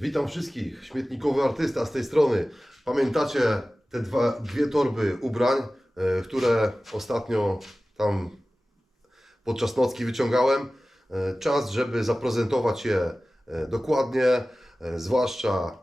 Witam wszystkich, śmietnikowy artysta z tej strony. Pamiętacie te dwa, dwie torby ubrań, e, które ostatnio tam podczas nocki wyciągałem? E, Czas, żeby zaprezentować je e, dokładnie, zwłaszcza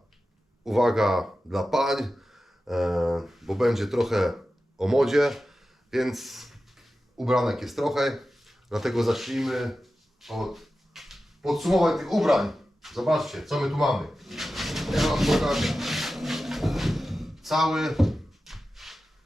uwaga dla pań, bo będzie trochę o modzie, więc ubranek jest trochę, dlatego zacznijmy od podsumowań tych ubrań. Zobaczcie, co my tu mamy. Ja wam pokażę. Cały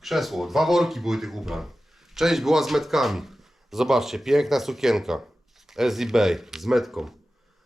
krzesło. Dwa worki były tych ubrań. Część była z metkami. Zobaczcie, piękna sukienka. SZ Bay z metką.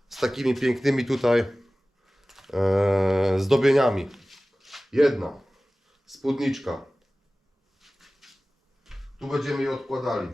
Z takimi pięknymi tutaj e, zdobieniami. Jedna. Spódniczka. Tu będziemy je odkładali.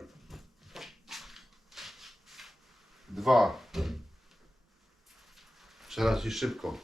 Dwa. Teraz i szybko.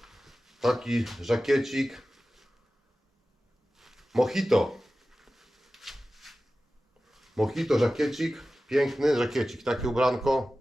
Taki żakiecik. Mojito. Mojito, żakiecik. Piękny żakiecik. Takie ubranko.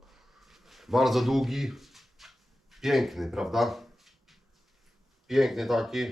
Bardzo długi. Piękny, prawda? Piękny taki.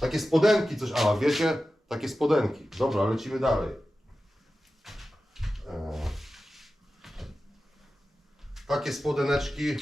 Takie spodenki coś. A, wiecie? Takie spodenki. Dobra, lecimy dalej. E, Takie spodeneczki.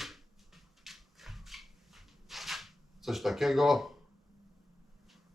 Coś takiego.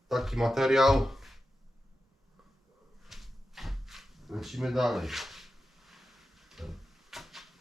Taki materiał. Lecimy dalej.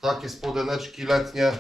Takie spodeneczki letnie.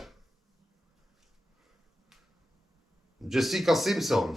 Jessica Simpson.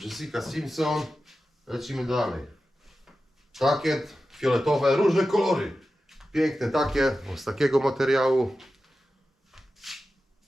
Jessica Simpson. Lecimy dalej. Takie fioletowe, różne kolory. Piękne takie, z takiego materiału.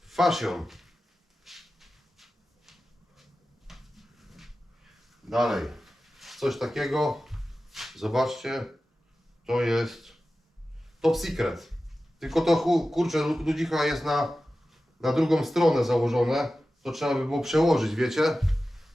Fashion. Dalej. Coś takiego. Zobaczcie. To jest Top Secret. Tylko to kurczę, ludzicha jest na, na drugą stronę założone. To trzeba by było przełożyć, wiecie?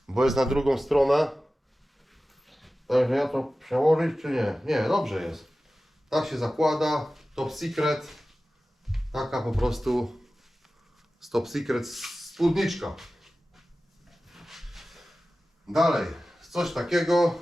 Bo jest na drugą stronę. Także ja to przełożyć czy nie? Nie, dobrze jest. Tak się zakłada. Top Secret. Taka po prostu Top Secret spódniczka. Dalej, coś takiego.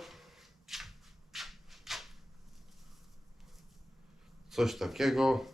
Coś takiego,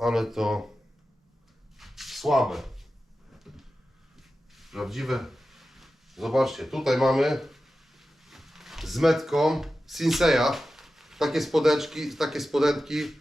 ale to słabe. Prawdziwe. Zobaczcie, tutaj mamy z metką Sinseya. Takie spodeczki, takie spodenki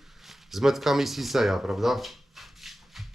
z metkami Sinseya, prawda?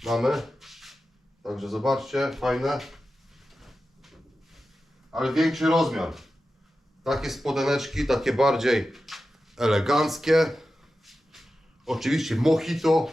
Mamy. Także zobaczcie, fajne ale większy rozmiar. Takie spodeneczki, takie bardziej eleganckie. Oczywiście mojito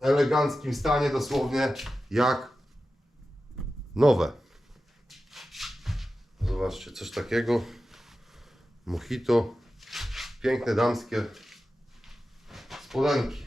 w eleganckim stanie, dosłownie jak nowe. Zobaczcie, coś takiego. Mojito. Piękne damskie spodenki.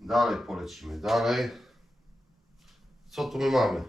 Dalej polecimy, dalej. Co tu my mamy?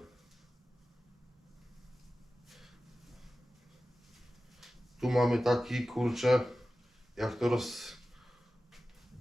Tu mamy taki kurczę, jak to roz...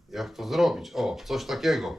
Jak to zrobić? O, coś takiego.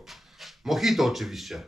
Mojito oczywiście.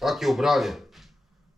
Takie ubranie.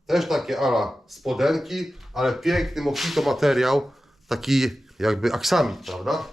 Też takie ala spodenki, ale piękny mojito materiał. Taki jakby aksamit, prawda?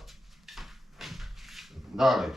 Dalej.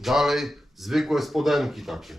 Dalej zwykłe spodenki takie.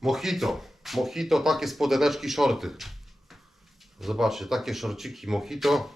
Mojito. Mojito, takie spodeneczki, shorty. Zobaczcie, takie szorciki mojito.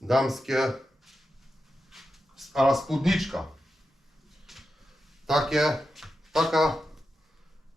Damskie. Ale spódniczka. Takie, taka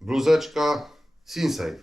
bluzeczka Sinsei.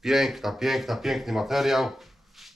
Piękna, piękna, piękny materiał.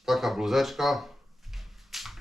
Taka bluzeczka.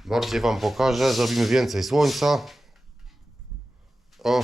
Bardziej Wam pokażę. Zrobimy więcej słońca. O,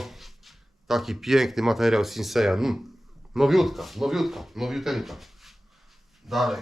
taki piękny materiał Sinseya. Mm. Nowiutka, nowiutka, nowiuteńka. Dalej.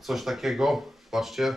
Coś takiego, patrzcie.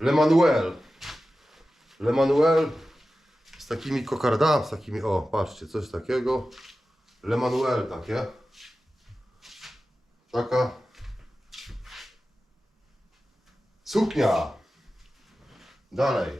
Le Manuel. Le Manuel z takimi kokardami, z takimi, o, patrzcie, coś takiego. Le Manuel takie. Taka suknia. Dalej.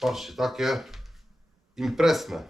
Patrzcie, takie impresmę.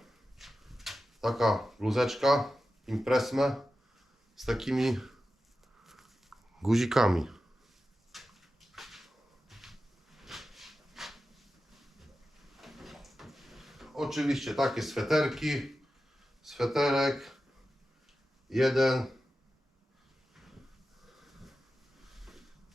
Taka bluzeczka impresmę z takimi guzikami. Oczywiście takie sweterki. Sweterek. Jeden.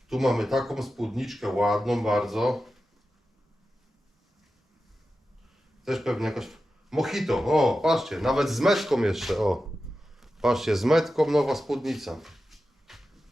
Tu mamy taką spódniczkę ładną bardzo. Też pewnie jakaś... Mojito, o, patrzcie, nawet z metką jeszcze, o. Patrzcie, z metką nowa spódnica.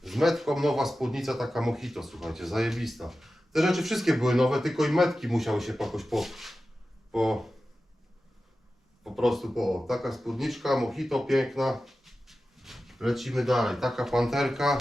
Z metką nowa spódnica, taka mojito, słuchajcie, zajebista. Te rzeczy wszystkie były nowe, tylko i metki musiały się jakoś po... po po prostu po taka spódniczka, mojito piękna. Lecimy dalej. Taka panterka.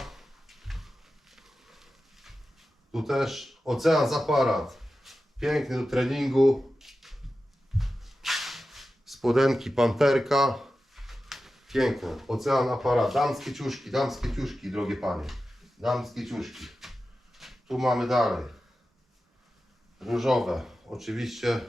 Tu też ocean z aparat. Piękny do treningu. Spodenki panterka. Piękne. Ocean aparat. Damskie ciuszki, damskie ciuszki, drogie panie. Damskie ciuszki. Tu mamy dalej. Różowe. Oczywiście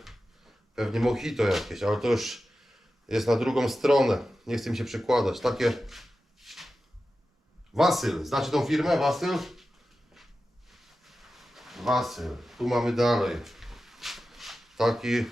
pewnie mojito jakieś, ale to już jest na drugą stronę. Nie chcę mi się przekładać. Takie Wasyl. Znacie tą firmę? Wasyl? Wasyl. Tu mamy dalej. Taki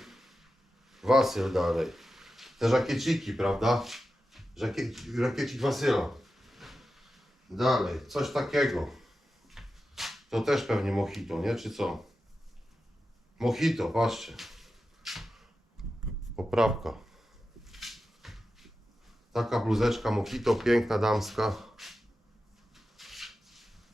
Wasyl dalej. Te żakieciki, prawda? Żakie, żakiecik Wasyla. Dalej. Coś takiego. To też pewnie mojito, nie? Czy co? Mojito, patrzcie. Poprawka. Taka bluzeczka mojito, piękna damska.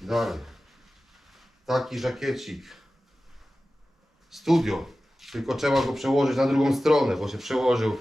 Dalej. Taki żakiecik. Studio. Tylko trzeba go przełożyć na drugą stronę, bo się przełożył.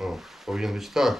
O, powinien być tak.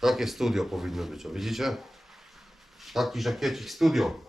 Takie studio powinno być, o widzicie? Taki żakiecik studio.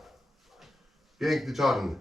Piękny czarny.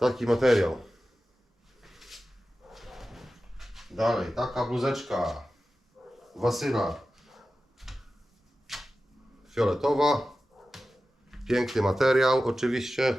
Taki materiał. Dalej, taka bluzeczka Wasyla fioletowa. Piękny materiał, oczywiście.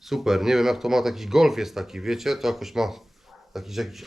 Super, nie wiem jak to ma, taki golf jest taki, wiecie? To jakoś ma jakiś, jakiś,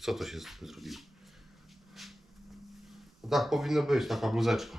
co to się zrobiło? Tak powinno być, taka bluzeczka.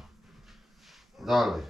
Dalej.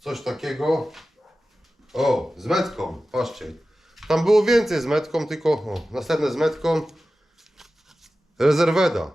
Coś takiego. O, z metką, patrzcie. Tam było więcej z metką, tylko o, następne z metką. Rezerweda.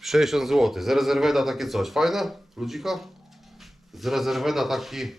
60 zł. Z rezerweda takie coś. Fajne? Ludzika? Z rezerweda taki.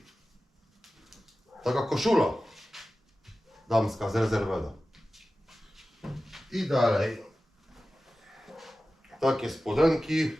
Taka koszula. Damska z rezerweda. I dalej. Takie spodenki.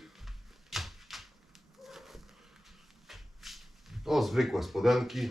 O, zwykłe spodenki.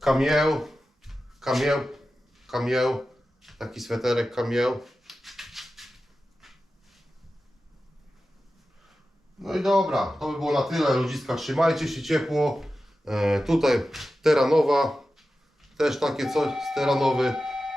Kamieł, kamieł, kamieł, taki sweterek kamieł. No i dobra, to by było na tyle ludziska, trzymajcie się ciepło. E, tutaj teranowa, też takie coś z teranowy.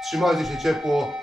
Trzymajcie się ciepło,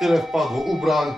tyle wpadło ubrań,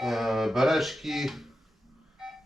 e, bereszki,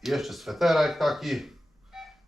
jeszcze sweterek taki.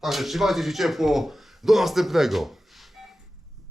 Także trzymajcie się ciepło, do następnego.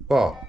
Pa.